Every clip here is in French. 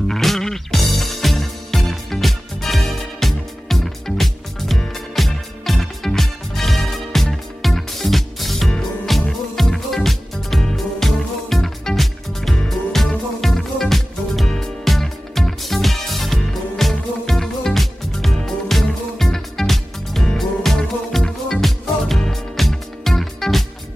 Mm-hmm.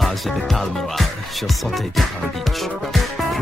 là, j'avais pas le de Palm Beach.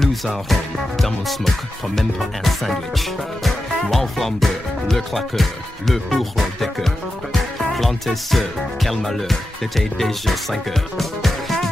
Plus à Rome, dans mon smoke, pas même pas un sandwich. L'enflammeur, le claqueur, le bourreau des cœurs. Planté seul, quel malheur, l'été déjà 5 heures.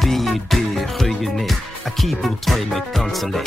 BD réunis, à qui voudrait me consoler?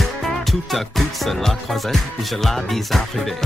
Tout à coup, c'est la croisette, je la vis arriver.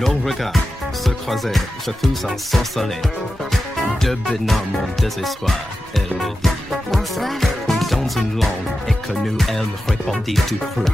Nos regards se croisaient, je fus ensorcelé. Devenant mon désespoir, elle me dit. Dans une langue inconnue, elle me répondit tout cru.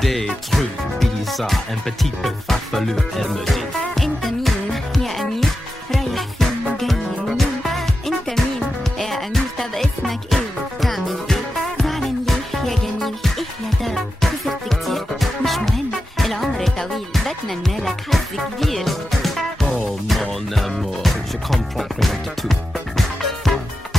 Des trucs bizarres, un petit peu farfelus, elle me dit.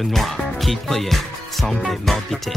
noir qui pliait semblait m'orbiter.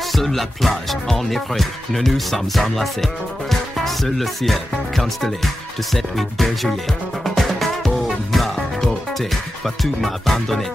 Sur la plage, en nous nous sommes enlacés. Sur le ciel constellé de cette nuit de juillet. Oh ma beauté, vas-tu m'abandonner?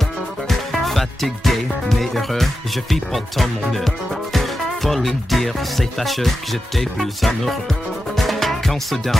Fatigué mais heureux, je vis pourtant mon heure. Faut lui dire, c'est fâcheux que j'étais plus amoureux. Quand soudain,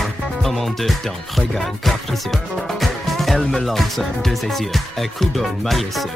un monde dedans, regarde capricieux. Elle me lance de ses yeux un coup d'eau malicieux.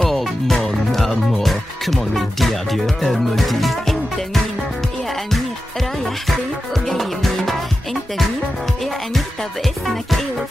Oh mon amour, comment me dire Dieu me dit انت مين يا امير رايح فين وجاي منين انت مين يا امير طب اسمك ايه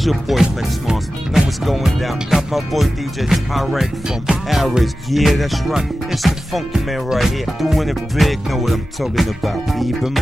It's your boy Flex Mars. Know what's going down. Got my boy DJ Tyrant from Average. Yeah, that's right. It's the funky man right here. Doing it big. Know what I'm talking about. Leave him.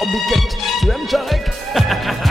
Obligat to M-Tarek.